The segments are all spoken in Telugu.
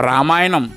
రామాయణం.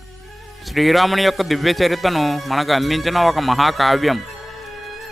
శ్రీరాముని యొక్క దివ్య చరిత్రను మనకు అందించిన ఒక మహాకావ్యం.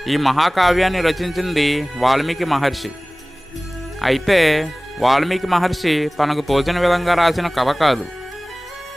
ఈ మహాకావ్యాన్ని రచించింది వాల్మీకి మహర్షి. అయితే వాల్మీకి మహర్షి తనకు తోచిన విధంగా రాసిన కథ కాదు.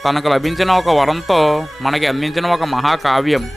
తనకు లభించిన ఒక వరంతో మనకి అందించిన ఒక మహాకావ్యం.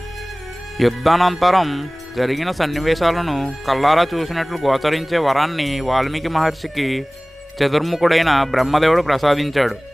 యుద్ధానంతరం జరిగిన సన్నివేశాలను కల్లారా చూసినట్లు గోచరించే వరాన్ని వాల్మీకి మహర్షికి చతుర్ముఖుడైన బ్రహ్మదేవుడు ప్రసాదించాడు.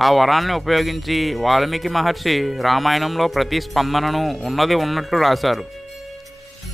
ఆ వరాన్ని ఉపయోగించి వాల్మీకి మహర్షి రామాయణంలో ప్రతి స్పందనను ఉన్నది ఉన్నట్టు రాశారు.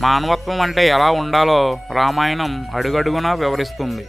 మానవత్వం అంటే ఎలా ఉండాలో రామాయణం అడుగడుగునా వివరిస్తుంది.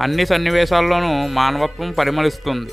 అన్ని సన్నివేశాల్లోనూ మానవత్వం పరిమళిస్తుంది.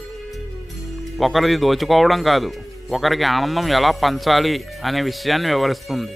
ఒకరిది దోచుకోవడం కాదు ఒకరికి ఆనందం ఎలా పంచాలి అనే విషయాన్ని వివరిస్తుంది.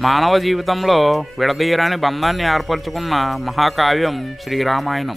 మానవ జీవితంలో విడదీయరాని బంధాన్ని ఏర్పరచుకున్న మహాకావ్యం శ్రీరామాయణం.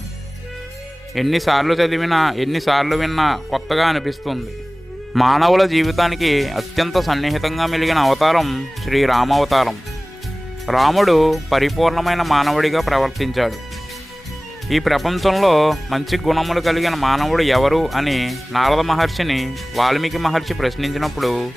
ఎన్నిసార్లు చదివినా ఎన్నిసార్లు విన్నా కొత్తగా అనిపిస్తుంది. మానవుల జీవితానికి అత్యంత సన్నిహితంగా మెలిగిన అవతారం శ్రీరామావతారం. రాముడు పరిపూర్ణమైన మానవుడిగా ప్రవర్తించాడు. ఈ ప్రపంచంలో మంచి గుణములు కలిగిన మానవుడు ఎవరు అని నారద మహర్షిని వాల్మీకి మహర్షి ప్రశ్నించినప్పుడు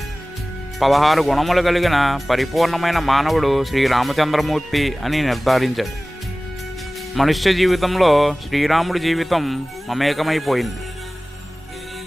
పదహారు గుణములు కలిగిన పరిపూర్ణమైన మానవుడు శ్రీ రామచంద్రమూర్తి అని నిర్ధారించాడు. మనుష్య జీవితంలో శ్రీరాముడి జీవితం మమేకమైపోయింది.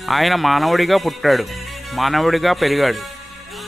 ఆయన మానవుడిగా పుట్టాడు మానవుడిగా పెరిగాడు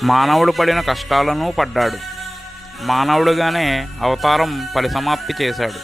మానవుడు పడిన కష్టాలను పడ్డాడు మానవుడుగానే అవతారం పరిసమాప్తి చేశాడు.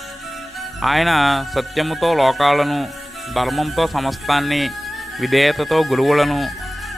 ఆయన సత్యముతో లోకాలను ధర్మంతో సమస్తాన్ని విధేయతతో గురువులను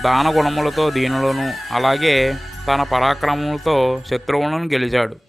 దాన గుణములతో దీనులను అలాగే తన పరాక్రమములతో శత్రువులను గెలిచాడు.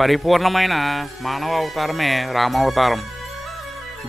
పరిపూర్ణమైన మానవ అవతారమే రామావతారం.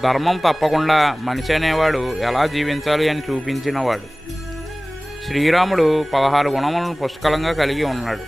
ధర్మం తప్పకుండా మనిషి అనేవాడు ఎలా జీవించాలి అని చూపించినవాడు. శ్రీరాముడు పదహారు గుణములను పుష్కలంగా కలిగి ఉన్నాడు.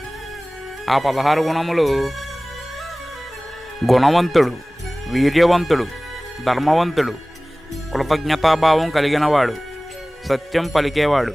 ఆ పదహారు గుణములు గుణవంతుడు వీర్యవంతుడు ధర్మవంతుడు కృతజ్ఞతాభావం కలిగినవాడు సత్యం పలికేవాడు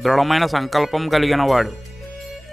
దృఢమైన సంకల్పం కలిగినవాడు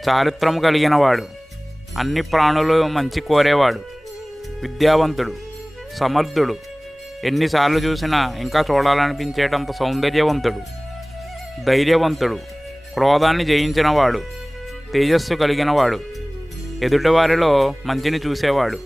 చారిత్రం కలిగినవాడు అన్ని ప్రాణులు మంచి కోరేవాడు. విద్యావంతుడు సమర్థుడు. ఎన్నిసార్లు చూసినా ఇంకా చూడాలనిపించేటంత సౌందర్యవంతుడు. ధైర్యవంతుడు క్రోధాన్ని జయించినవాడు తేజస్సు కలిగినవాడు. ఎదుటివారిలో మంచిని చూసేవాడు.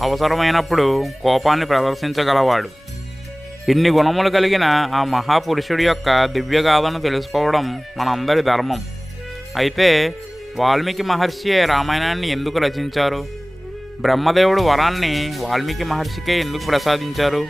అవసరమైనప్పుడు కోపాన్ని ప్రదర్శించగలవాడు. ఇన్ని గుణములు కలిగిన ఆ మహాపురుషుడి యొక్క దివ్యగాథను తెలుసుకోవడం మనందరి ధర్మం. అయితే వాల్మీకి మహర్షియే రామాయణాన్ని ఎందుకు రచించారు? బ్రహ్మదేవుడు వరాన్ని వాల్మీకి మహర్షికే ఎందుకు ప్రసాదించారు?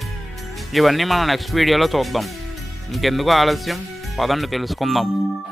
ఇవన్నీ మనం నెక్స్ట్ వీడియోలో చూద్దాం. ఇంకెందుకు ఆలస్యం? పదండి తెలుసుకుందాం.